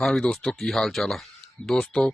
ਹਾਂ ਵੀ ਦੋਸਤੋ, ਕੀ ਹਾਲ ਚਾਲ ਆ? ਦੋਸਤੋ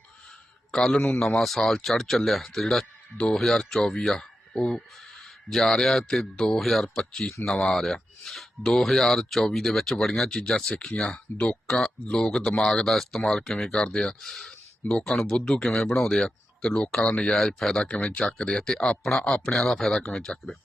ਕੱਲ ਨੂੰ ਨਵਾਂ ਸਾਲ ਚੜ ਚੱਲਿਆ ਤੇ ਜਿਹੜਾ 2024 ਆ, ਉਹ ਜਾ ਰਿਹਾ ਹੈ ਤੇ 2025 ਨਵਾਂ ਆ ਰਿਹਾ। 2024 ਦੇ ਵਿੱਚ ਬੜੀਆਂ ਚੀਜ਼ਾਂ ਸਿੱਖੀਆਂ। ਲੋਕਾਂ, ਲੋਕ ਦਿਮਾਗ ਦਾ ਇਸਤੇਮਾਲ ਕਿਵੇਂ ਕਰਦੇ ਆ? ਲੋਕਾਂ ਨੂੰ ਬੁੱਧੂ ਕਿਵੇਂ ਬਣਾਉਂਦੇ ਆ? ਤੇ ਲੋਕਾਂ ਦਾ ਨਜਾਇਜ਼ ਫਾਇਦਾ ਕਿਵੇਂ ਚੱਕਦੇ ਆ? ਤੇ ਆਪਣਾ ਆਪਣਿਆਂ ਦਾ ਫਾਇਦਾ ਕਿਵੇਂ ਚੱਕਦੇ ਆ।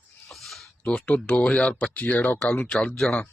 ਦੋਸਤੋ 2025 ਆ ਜਿਹੜਾ ਉਹ ਕੱਲ ਨੂੰ ਚੜ ਜਾਣਾ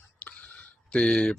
ਤੇ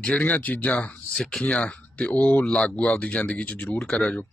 ਜਿਹੜੀਆਂ ਚੀਜ਼ਾਂ ਸਿੱਖੀਆਂ ਤੇ ਉਹ ਲਾਗੂ ਆਪਦੀ ਜ਼ਿੰਦਗੀ 'ਚ ਜ਼ਰੂਰ ਕਰਿਆ ਜੋ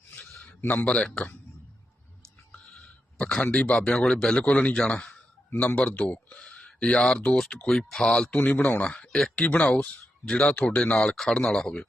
ਨੰਬਰ 1 ਪਖੰਡੀ ਬਾਬਿਆਂ ਕੋਲੇ ਬਿਲਕੁਲ ਨਹੀਂ ਜਾਣਾ। ਨੰਬਰ 2 ਯਾਰ ਦੋਸਤ ਕੋਈ ਫਾਲਤੂ ਨਹੀਂ ਬਣਾਉਣਾ। ਇੱਕ ਹੀ ਬਣਾਓ ਜਿਹੜਾ ਤੁਹਾਡੇ ਨਾਲ ਖੜਨ ਵਾਲਾ ਹੋਵੇ।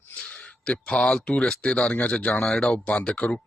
ਤੇ ਫਾਲਤੂ ਰਿਸ਼ਤੇਦਾਰੀਆਂ 'ਚ ਜਾਣਾ ਜਿਹੜਾ ਉਹ ਬੰਦ ਕਰੋ।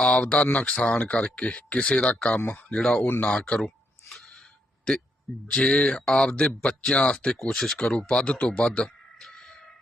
ਆਪ ਦਾ ਨੁਕਸਾਨ ਕਰਕੇ ਕਿਸੇ ਦਾ ਕੰਮ ਜਿਹੜਾ ਉਹ ਨਾ ਕਰੋ। ਤੇ ਜੇ ਆਪਦੇ ਬੱਚਿਆਂ ਵਾਸਤੇ ਕੋਸ਼ਿਸ਼ ਕਰੋ, ਵੱਧ ਤੋਂ ਵੱਧ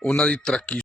ਉਹਨਾਂ ਦੀ ਤਰੱਕੀ